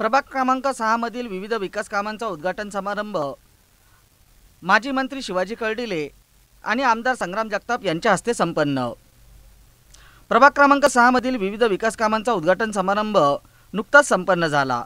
प्रभाग क्रमांक सहामधील विविध विकास कामांचा उद्घाटन समारंभ माजी मंत्री शिवाजी कर्डिले आणि आमदार संग्राम जगताप यांच्या हस्ते संपन्न. प्रभाग क्रमांक सहामधील विविध विकास कामांचा उद्घाटन समारंभ नुकताच संपन्न झाला.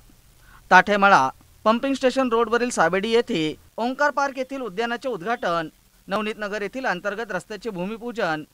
ताठेमळा पंपिंग स्टेशन रोडवरील सावेडी येथे ओंकार पार्क येथील उद्यानाचे उद्घाटन नवनीत नगर येथील अंतर्गत रस्त्याचे भूमिपूजन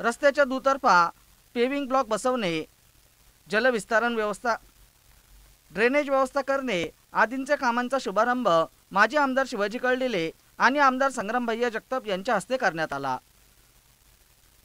रस्त्याच्या दुतर्फा पेविंग ब्लॉक बसवणे जलविस्तारण व्यवस्था ड्रेनेज व्यवस्था करणे आदींच्या कामांचा शुभारंभ माजी आमदार शिवाजी कळलेले आणि आमदार संग्राम भैया जगताप यांच्या हस्ते करण्यात आला.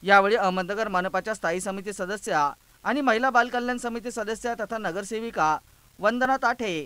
यावेळी अहमदनगर मनपाच्या स्थायी समिती सदस्या आणि महिला बालकल्याण समिती सदस्या तथा नगरसेविका वंदना ताठे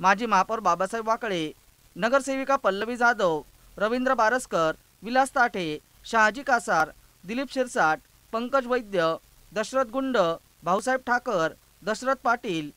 माजी महापौर बाबासाहेब वाकळे नगरसेविका पल्लवी जाधव रवींद्र बारसकर विलास ताठे शहाजी कासार दिलीप शिरसाट पंकज वैद्य दशरथ गुंड भाऊसाहेब ठाकर दशरथ पाटील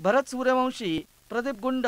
भरत सूर्यवंशी प्रदीप गुंड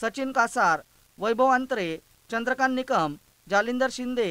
सचिन कासार वैभव अंतरे चंद्रकांत निकम जालिंदर शिंदे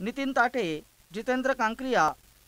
नितीन ताटे जितेंद्र कांक्रिया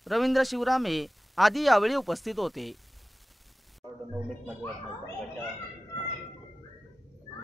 रवींद्र शिवरामे आदी यावेळी उपस्थित होते.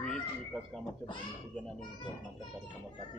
विविध विकास कामाच्या भूमिपूजन आणि उद्घाटनाच्या कार्यक्रमासाठी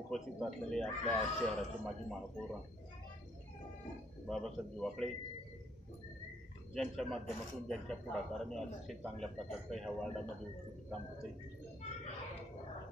उपस्थित असलेले आपल्या शहराचे माजी महापौर बाबासाहेब वाकळे ज्यांच्या माध्यमातून ज्यांच्या पुढाकाराने अतिशय चांगल्या प्रकारचं ह्या वार्डामध्ये उत्कृष्ट काम होते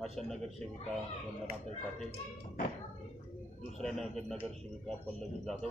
अशा नगरसेविका वंदनाताई साठे दुसऱ्या नगर नगरसेविका पल्लवी जाधव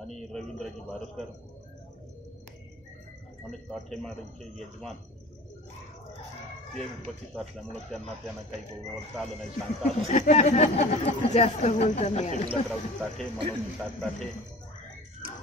आणि रवींद्रजी भारसकर आणि काठेमाडीचे यजमान ते उपस्थित असल्यामुळं त्यांना त्यांना काही बोलवता आलं नाही सांगता. जास्त बोलतो गुलाबरावजी ताठे मनोजी सात ताठे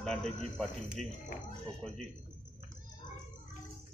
लांडेजी पाटीलजी ठोकरजी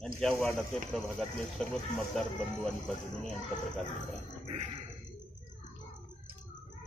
यांच्या वार्डाचे प्रभागातले सर्वच मतदार बंधू आणि भगिनी यांचा प्रकार मित्र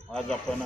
आज आपण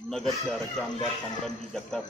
नगर शहराचे आमदार संग्रामजी जगताप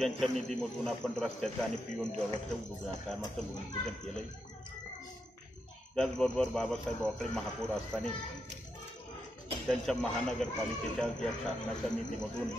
यांच्या निधीमधून आपण रस्त्याचं आणि पिऊन व्यवस्था उद्या कामाचं भूमिपूजन केलं आहे त्याचबरोबर बाबासाहेब वाकळे महापौर असताना त्यांच्या महानगरपालिकेच्या ज्या शासनाच्या निधीमधून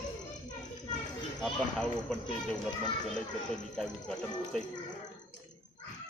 आपण हा ओपन पे डेव्हलपमेंट केलं आहे त्याचं जे काय उद्घाटन होतं आहे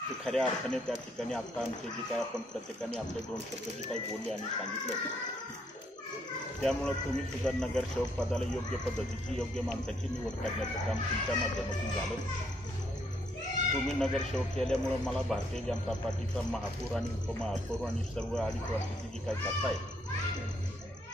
ते खऱ्या अर्थाने त्या ठिकाणी आत्ता आमचे जे काय आपण प्रत्येकाने आपले दोन शब्द जे काही बोलले आणि सांगितलं त्यामुळं तुम्ही सुद्धा नगरसेवक पदाला योग्य पद्धतीची योग्य माणसाची निवड करण्याचं काम तुमच्या माध्यमातून झालं. तुम्ही नगरसेवक केल्यामुळं मला भारतीय जनता पार्टीचा महापौर आणि उपमहापौर आणि सर्व अडीच वर्षाची जी काही सत्ता आहे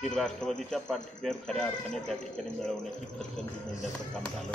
ती राष्ट्रवादीच्या पाठिंब्यावर खऱ्या अर्थाने त्या ठिकाणी मिळवण्याची खतसंधी मिळण्याचं काम झालं.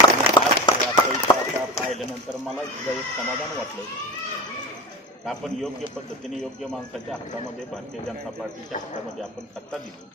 आणि आज पाहिल्यानंतर मला सुद्धा एक समाधान वाटलं आपण योग्य पद्धतीने योग्य माणसाच्या हातामध्ये भारतीय जनता पार्टीच्या हातामध्ये आपण सत्ता दिली.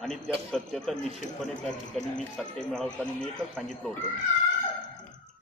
आणि त्या सत्तेचं निश्चितपणे त्या ठिकाणी मी सत्ते मिळवताना मी एकच सांगितलं होतं.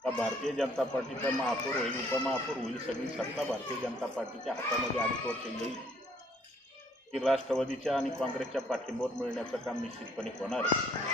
का भारतीय जनता पार्टीचा महापौर होईल उपमहापौर होईल सगळी सत्ता भारतीय जनता पार्टीच्या हातामध्ये अडीच वर्ष येईल. की राष्ट्रवादीच्या आणि काँग्रेसच्या पाठिंब्यावर मिळण्याचं काम निश्चितपणे होणार आहे.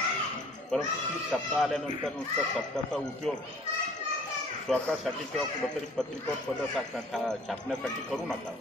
परंतु ती सत्ता आल्यानंतर नुसता सत्ताचा उपयोग स्वतःसाठी किंवा कुठंतरी पत्रिकेवर पदं टाकण्या छापण्यासाठी करू नका.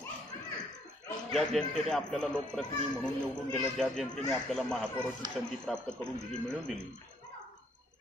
ज्या जनतेने आपल्याला लोकप्रतिनिधी म्हणून निवडून दिलं ज्या जनतेने आपल्याला महापौराची संधी प्राप्त करून दिली मिळवून दिली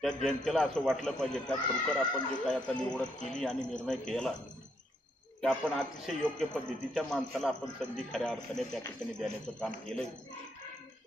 त्या जनतेला असं वाटलं पाहिजे का? खरोखर आपण जे काय आता निवडत केली आणि निर्णय केला त्या आपण अतिशय योग्य पद्धतीच्या माणसाला आपण संधी खऱ्या अर्थाने त्या ठिकाणी देण्याचं काम केलंय.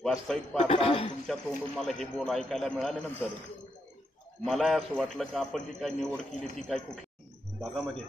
वास्तविक पाहता तुमच्या तोंडून मला हे बोल ऐकायला मिळाल्यानंतर मला असं वाटलं का आपण जी काय निवड केली ती काय कुठली? भागामध्ये.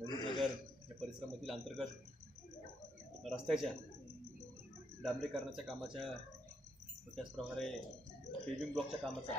नगर या परिसरामधील अंतर्गत रस्त्याच्या डांबरीकरणाच्या कामाच्या त्याचप्रकारे पेविंग ब्लॉकच्या कामाचा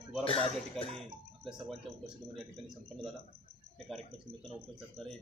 शुभारंभ आज या ठिकाणी आपल्या सर्वांच्या उपस्थितीमध्ये या ठिकाणी संपन्न झाला. या कार्यक्रमाच्या निमित्तानं उपस्थित असणारे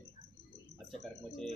आजच्या कार्यक्रमाचे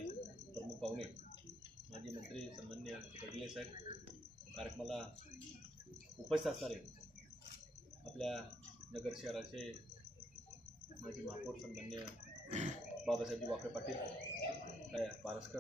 प्रमुख पाहुणे माजी मंत्री सन्मान्य कडले साहेब कार्यक्रमाला उपस्थित असणारे आपल्या नगर शहराचे माजी महापौर सन्मान्य बाबासाहेबजी वाकडे पाटील काय पारसकर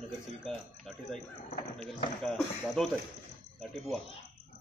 नगरसेविका दाटेताई नगरसेविका जाधवताई दाटेबुवा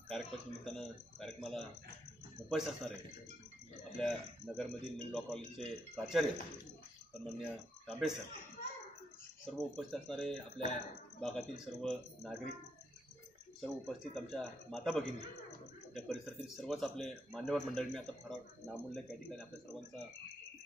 कार्यक्रमाच्या निमित्तानं कार्यक्रमाला उपस्थित असणारे आपल्या नगरमधील न्यू लॉ कॉलेजचे प्राचार्य सन्मान्य तांबे सर. सर्व उपस्थित असणारे आपल्या भागातील सर्व नागरिक सर्व उपस्थित आमच्या माता भगिनी या परिसरातील सर्वच आपले मान्यवर मंडळी मी आता फार नामूल्य त्या ठिकाणी आपल्या सर्वांचा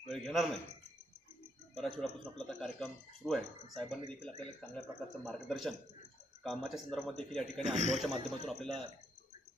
वेळ घेणार नाही. बऱ्याच वेळापासून आपला आता कार्यक्रम सुरू आहे. साहेबांनी देखील आपल्याला चांगल्या प्रकारचं मार्गदर्शन कामाच्या संदर्भात देखील या ठिकाणी अनुभवाच्या माध्यमातून आपल्याला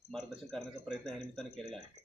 मार्गदर्शन करण्याचा प्रयत्न या निमित्ताने केलेला आहे.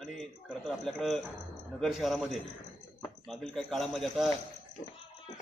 आणि खरं तर आपल्याकडं नगर शहरामध्ये मागील काही काळामध्ये आता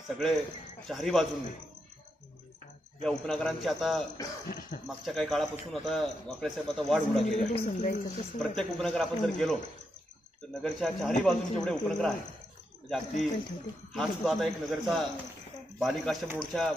सगळे शहरी बाजूंनी या उपनगरांची आता मागच्या काही काळापासून आता वाकडे साहेब आता वाढ होऊ लागलेली आहे. प्रत्येक उपनगर आपण जर गेलो तर नगरच्या चारही बाजून जेवढे उपनगर आहे म्हणजे अगदी हा सुद्धा आता एक नगरचा बालिकाश्रम रोडच्या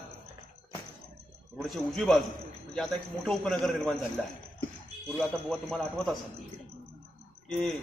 रोडची उजवी बाजू म्हणजे आता एक मोठं उपनगर निर्माण झालेलं आहे. पूर्वी आता बुवा तुम्हाला आठवत असेल की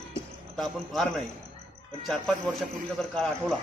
आता आपण फार नाही पण चार पाच वर्षापूर्वीचा जर काळ आठवला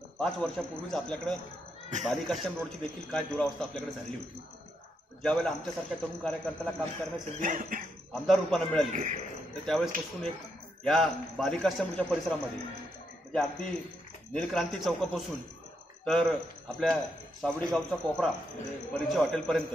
तर पाच वर्षापूर्वीच आपल्याकडं बालिकाश्रम रोडची देखील काय दुरावस्था आपल्याकडे झालेली होती. ज्यावेळेला आमच्यासारख्या तरुण कार्यकर्त्याला काम करण्याची संधी आमदार रूपानं मिळाली तर त्यावेळेस त्यावेळेसपासून एक या बालिकाश्रमच्या परिसरामध्ये म्हणजे अगदी नीलक्रांती चौकापासून तर आपल्या सावडी गावचा कोपरा म्हणजे परिचय हॉटेलपर्यंत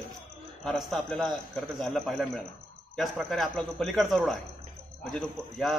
हा रस्ता आपल्याला खरं तर जायला पाहायला मिळाला. त्याचप्रकारे आपला जो पलीकडचा रोड आहे म्हणजे जो या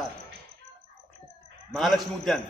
महालक्ष्मी उद्यान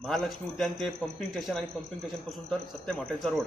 महालक्ष्मी उद्यान ते पंपिंग स्टेशन आणि पंपिंग स्टेशनपासून तर सत्यम हॉटेलचा रोड.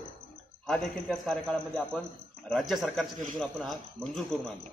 हा देखील त्याच कार्यकाळामध्ये आपण राज्य सरकारच्या निधीतून आपण हा मंजूर करून आणला.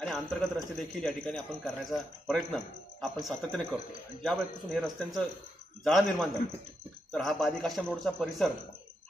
आणि अंतर्गत रस्ते देखील या ठिकाणी आपण करण्याचा प्रयत्न आपण सातत्याने करतो. आणि ज्या वेळेपासून हे रस्त्यांचं जाळं निर्माण झालं तर हा बालिकाश्रम रोडचा परिसर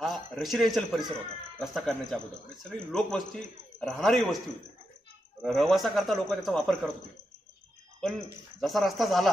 हा रेसिडेन्शियल परिसर होता रस्ता करण्याच्या अगोदर. आणि सगळी लोकवस्ती राहणारी वस्ती होती. रहवासाकरता लोक त्याचा वापर करत होते. पण जसा रस्ता झाला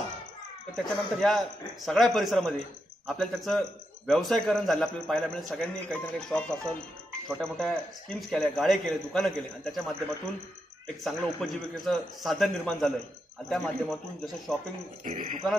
तर त्याच्यानंतर या सगळ्या परिसरामध्ये आपल्याला त्याचं व्यवसायकरण झालं आपल्याला पाहायला मिळेल. सगळ्यांनी काही ना काही शॉप्स असेल छोट्या मोठ्या स्कीम्स केल्या गाळे केले दुकानं केले. आणि त्याच्या माध्यमातून एक चांगलं उपजीविकेचं साधन निर्माण झालं. आणि त्या माध्यमातून जसं शॉपिंग दुकानात